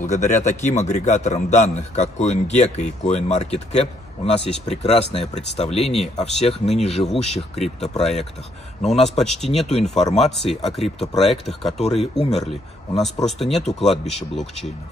Благодаря таким агрегаторам данных, как CoinGecko и CoinMarketCap, у нас есть прекрасное представление о всех ныне живущих криптопроектах. Но у нас почти нету информации о криптопроектах, которые умерли. У нас просто нету кладбища блокчейнов.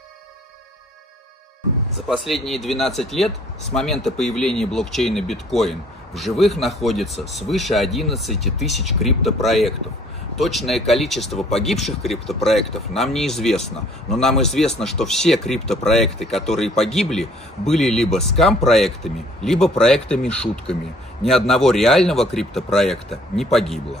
За последние 12 лет, с момента появления блокчейна биткоин, в живых находится свыше 11 тысяч криптопроектов. Точное количество погибших криптопроектов нам неизвестно, но нам известно, что все криптопроекты, которые погибли, были либо скам-проектами, либо проектами-шутками. Ни одного реального криптопроекта не погибло.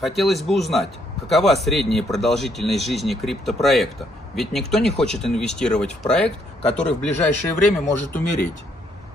Хотелось бы узнать, какова средняя продолжительность жизни криптопроекта, ведь никто не хочет инвестировать в проект, который в ближайшее время может умереть.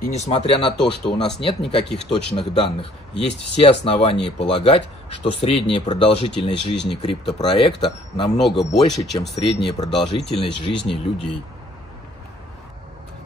И несмотря на то, что у нас нет никаких точных данных, есть все основания полагать, что средняя продолжительность жизни криптопроекта намного больше, чем средняя продолжительность жизни людей.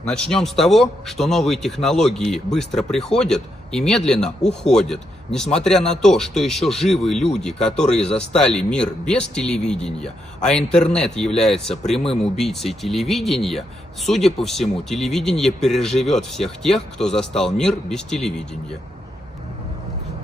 Начнем с того, что новые технологии быстро приходят и медленно уходят, несмотря на то, что еще живы люди, которые застали мир без телевидения, а интернет является прямым убийцей телевидения, судя по всему, телевидение переживет всех тех, кто застал мир без телевидения.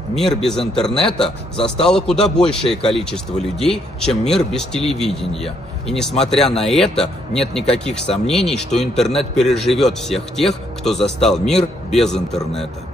Мир без интернета застало куда большее количество людей, чем мир без телевидения. И несмотря на это, нет никаких сомнений, что интернет переживет всех тех, кто застал мир без интернета.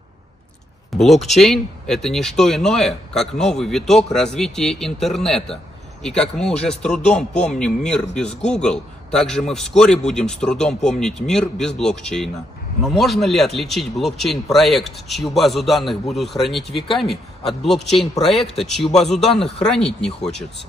Блокчейн – это не что иное, как новый виток развития интернета. И как мы уже с трудом помним мир без Google, также мы вскоре будем с трудом помнить мир без блокчейна. Но можно ли отличить блокчейн-проект, чью базу данных будут хранить веками, от блокчейн-проекта, чью базу данных хранить не хочется?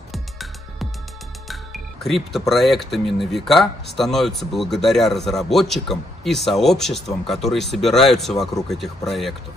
Криптопроектами на века становятся благодаря разработчикам и сообществам, которые собираются вокруг этих проектов.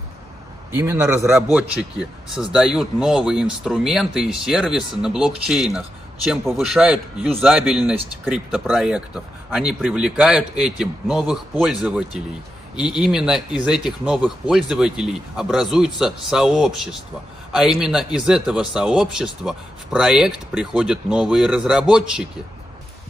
Именно разработчики создают новые инструменты и сервисы на блокчейнах, чем повышают юзабельность криптопроектов. Они привлекают этим новых пользователей. И именно из этих новых пользователей образуется сообщество. А именно из этого сообщества в проект приходят новые разработчики.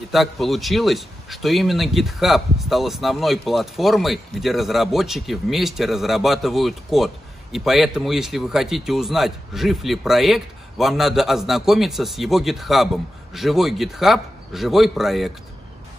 И так получилось, что именно GitHub стал основной платформой, где разработчики вместе разрабатывают код – и поэтому, если вы хотите узнать, жив ли проект, вам надо ознакомиться с его гитхабом. Живой гитхаб – живой проект.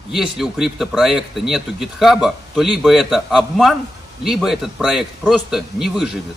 Если у криптопроекта нету гитхаба, то либо это обман, либо этот проект просто не выживет.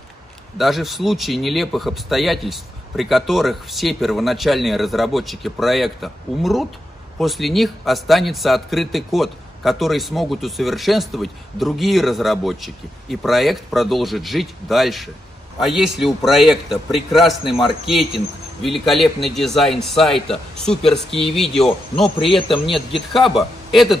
Даже в случае нелепых обстоятельств, при которых все первоначальные разработчики проекта умрут, после них останется открытый код – который смогут усовершенствовать другие разработчики, и проект продолжит жить дальше. А если у проекта прекрасный маркетинг, великолепный дизайн сайта, суперские видео, но при этом нет гитхаба, этот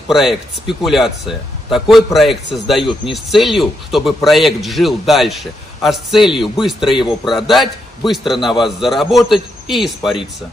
проект спекуляция. Такой проект создают не с целью, чтобы проект жил дальше, а с целью быстро его продать, быстро на вас заработать и испариться.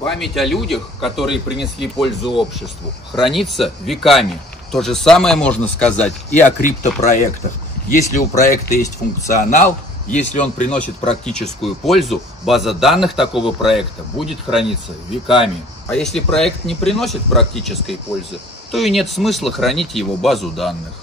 Память о людях, которые принесли пользу обществу, хранится веками. То же самое можно сказать и о криптопроектах. Если у проекта есть функционал, если он приносит практическую пользу, база данных такого проекта будет храниться веками. А если проект не приносит практической пользы, то и нет смысла хранить его базу данных.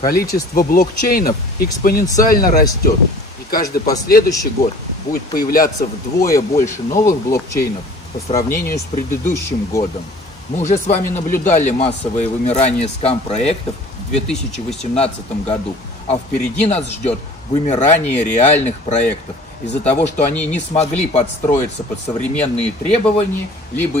Количество блокчейнов экспоненциально растет, и каждый последующий год будет появляться вдвое больше новых блокчейнов по сравнению с предыдущим годом. Мы уже с вами наблюдали массовое вымирание скам-проектов в 2018 году, а впереди нас ждет вымирание реальных проектов из-за того, что они не смогли подстроиться под современные требования, либо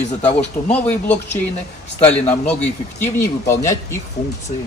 из-за того, что новые блокчейны стали намного эффективнее выполнять их функции.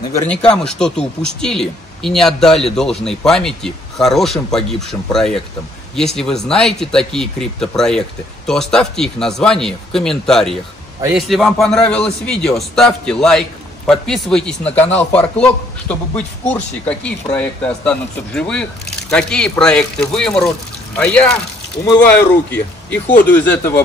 Наверняка мы что-то упустили, и не отдали должной памяти хорошим погибшим проектам. Если вы знаете такие криптопроекты, то оставьте их название в комментариях. А если вам понравилось видео, ставьте лайк, подписывайтесь на канал Фарклок, чтобы быть в курсе, какие проекты останутся в живых, какие проекты вымрут. А я умываю руки и ходу из этого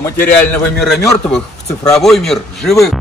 материального мира мертвых в цифровой мир живых.